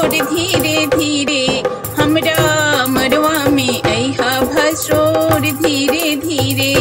भसोर धीरे धीरे हमरा मरवा में अहा भसोर धीरे धीरे।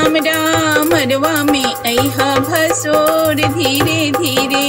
हमरा मरवा में अहा भसोर धीरे धीरे।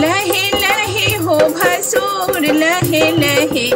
लहे लहे हो भसोर लहे लहे।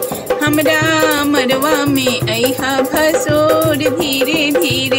हमरा मरवा में अहा भसोर धीरे धीरे।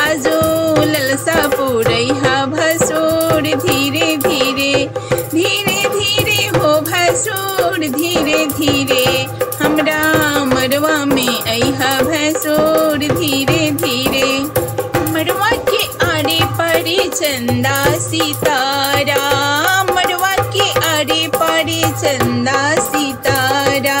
चंदा सितारा।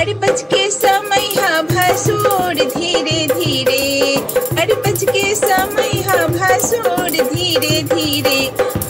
अरे बच के समय हा भसोर धीरे धीरे। अरे बच के समय हा भसोर धीरे धीरे।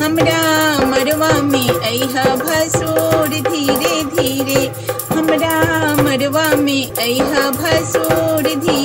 हमरा मरवा में अहा भसोर धीरे धीरे। हमरा मरवा में अहा भसोर धीरे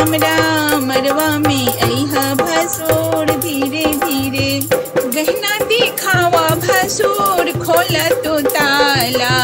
हमरा मरवा में अहा भसोर धीरे धीरे। गहना दिखावा भसोर खोला तो ताला।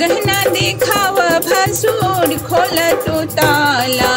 गहना दिखावा भसोर खोला तो ताला।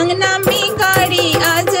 अंगना में गाड़ी आज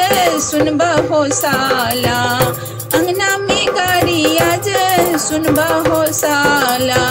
सुनबा हो साला। अंगना में गाड़ी आज सुनबा हो साला।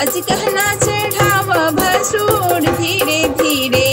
अज कहना चढ़ावा भसोर धीरे धीरे।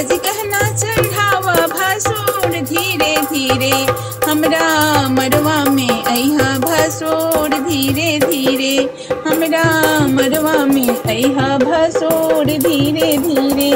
अज कहना हमरा मरवा में अहा भसोर धीरे धीरे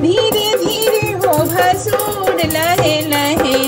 धीरे धीरे हो भसोर लहे लहे।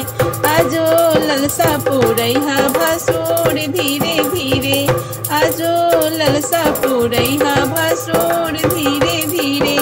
आजो ललसा पुरैहा भसोर धीरे धीरे। आजो ललसा पुरैहा भसोर धीरे धीरे।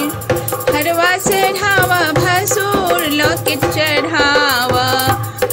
हरवा चढ़ावा भसोर लॉकेट चढ़ावा।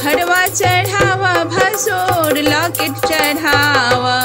हरवा चढ़ावा भसोर लॉकेट चढ़ावा।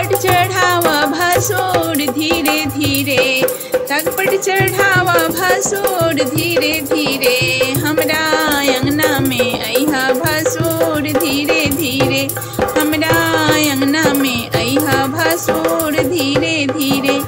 तगपट चढ़ावा भसोर धीरे धीरे। तकपट चढ़ावा भसोर धीरे धीरे। हमरा अंगना में अहा भसोर धीरे धीरे। हमरा अंगना में अहा भसोर धीरे धीरे।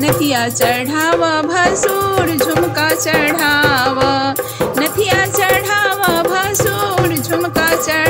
नथिया चढ़ावा भसोर, झुमका चढ़ावा। नथिया चढ़ावा भसोर, झुमका चढ़ावा।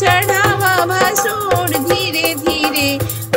चढ़ावा भसोर धीरे धीरे।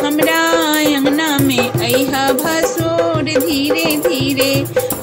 हमरा अंगना में अहा भसोर धीरे धीरे।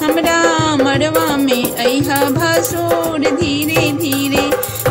हमरा मरवा में अहा भसोर धीरे धीरे।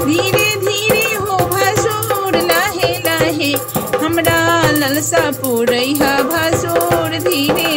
धीरे धीरे हो भसोर लहे लहे। हमरा ललसा पुरैहा भसोर धीरे धीरे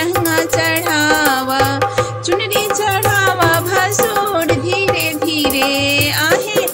लहंगा चढ़ावा, चुनरी चढ़ावा भसोर धीरे धीरे आहे।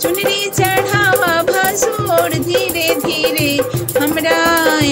चुनरी चढ़ावा भसोर धीरे धीरे, हमरा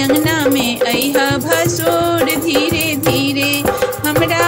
अंगना में अहा भसोर धीरे धीरे, हमरा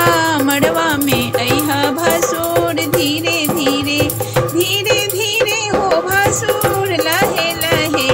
मड़वा में अहा भसोर धीरे धीरे धीरे धीरे हो भसोर लहे लहे,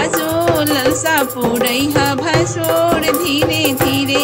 आजो ललसा पुरैहा भसोर धीरे धीरे।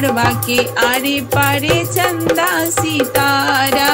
मरवा के आरे पारे चंदा सितारा।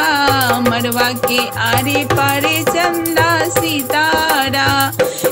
मरवा के आरे पारे चंदा सितारा।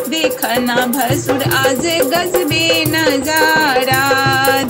देखना भसुर आज गजबे नज़ारा।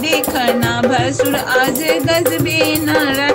देखना भसुर आज गजबे नरा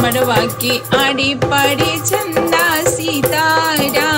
मरवा के आरे पारे चंदा सितारा।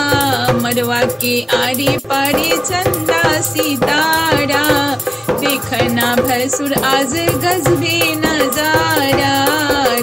मरवा के आरे पारे चंदा सितारा। देखना भसुर आज गजबे नज़ारा।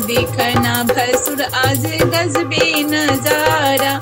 देखना भसुर आज गजबे नज़ारा।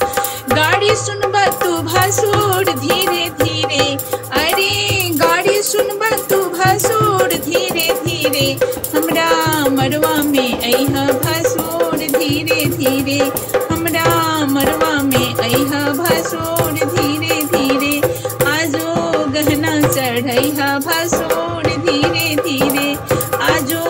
गाड़ी सुनबा तू भसुर धीरे धीरे। अरे गाड़ी सुनबा तू भसुर धीरे धीरे। हमरा मरवा में अहा भसुर धीरे धीरे। हमरा मरवा में अहा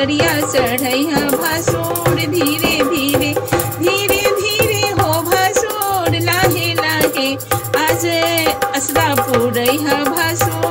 सरिया चढ़ भासोर, धीरे धीरे धीरे धीरे हो भासोर, लाहे लाहे। आज असदा पूरैया भासोर